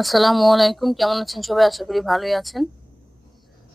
আসসালামু আলাইকুম। কেমন আছেন সবাই? আশা করি ভালোই আছেন।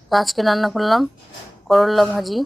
তো আজকে রান্না করলাম করল্লা ভাজি।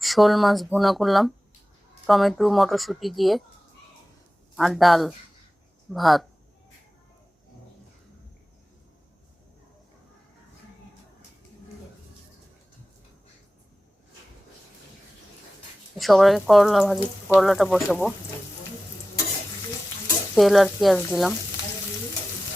শোল মাছ ভুনা করলাম। টমেটো, মটরশুঁটি দিয়ে আর ডাল, ভাত। সবার আগে করলা ভাজি, করলাটা বসাবো। তেল আর পেঁয়াজ দিলাম।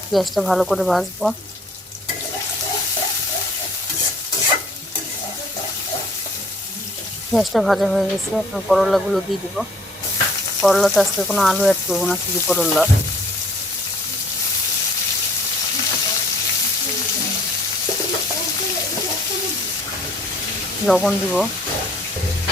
পেঁয়াজটা ভালো করে ভাজবো। পেঁয়াজটা ভাজা হয়ে গেছে, এখন করলাগুলো দিয়ে দিব। করলাতে আজকে কোনো আলু অ্যাড করব না, শুধু করলা। লবণ দিব,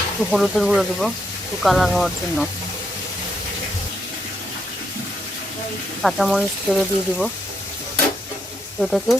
একটু হলুদের গুঁড়ো দেবো, একটু কালার হওয়ার জন্য। কাঁচামরিচ তেলে দিয়ে দিব। এটাকে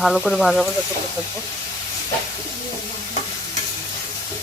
ভালো করে ভাজা ভাজা করতে থাকব।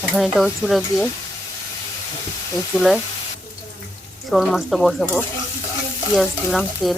এখন এটা ওই চুলায় দিয়ে এই চুলায় শোল মাছটা বসাবো। পেঁয়াজ দিলাম, তেল।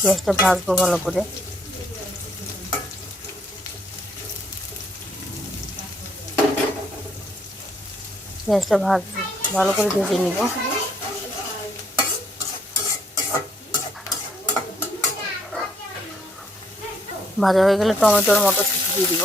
পেঁয়াজটা ভাজবো ভালো করে। পেঁয়াজটা ভাজ ভালো করে ভেজে নিব। ভাজা হয়ে গেলে টমেটোর মটরশুঁটি দিয়ে দিব।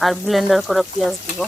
আর ব্লেন্ডার করা পেঁয়াজ দিব।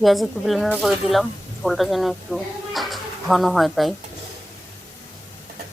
পেঁয়াজ একটু ব্লেন্ডার করে দিলাম। ঝোলটা যেন একটু ঘন হয় তাই।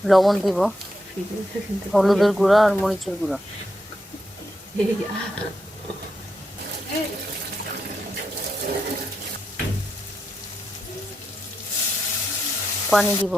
লবণ দিব। হলুদের গুঁড়া আর মরিচের গুঁড়া। পানি দিব।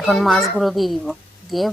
এখন মাছগুলো দিয়ে দিব, দিয়ে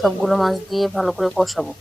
সবগুলো মাছ দিয়ে ভালো করে কষাবো।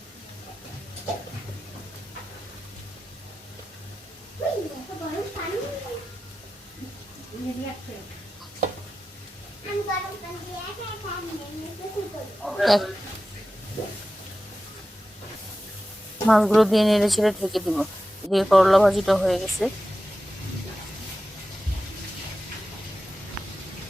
মাছগুলো দিয়ে নেড়ে ছেড়ে ঢেকে দিব। এদিকে করলা ভাজিটা হয়ে গেছে।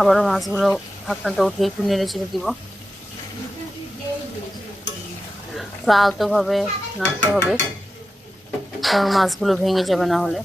আবারও মাছগুলো ঢাকনাটা উঠে একটু নেড়ে ছেড়ে দিব। আলতো আলতোভাবে নাড়তে হবে, কারণ মাছগুলো ভেঙে যাবে না হলে।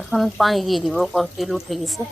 এখন পানি দিয়ে দিব তেল উঠে গেছে।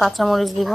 কাঁচামরিচ দিব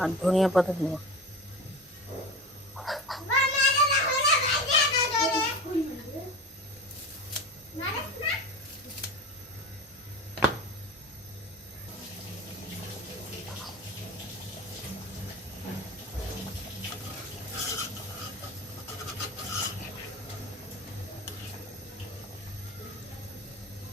আর ধনিয়া পাতা দিব।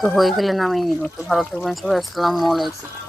তো হয়ে গেলে নামিয়ে নিব। তো ভালো থাকবেন সবাই আসসালামু আলাইকুম।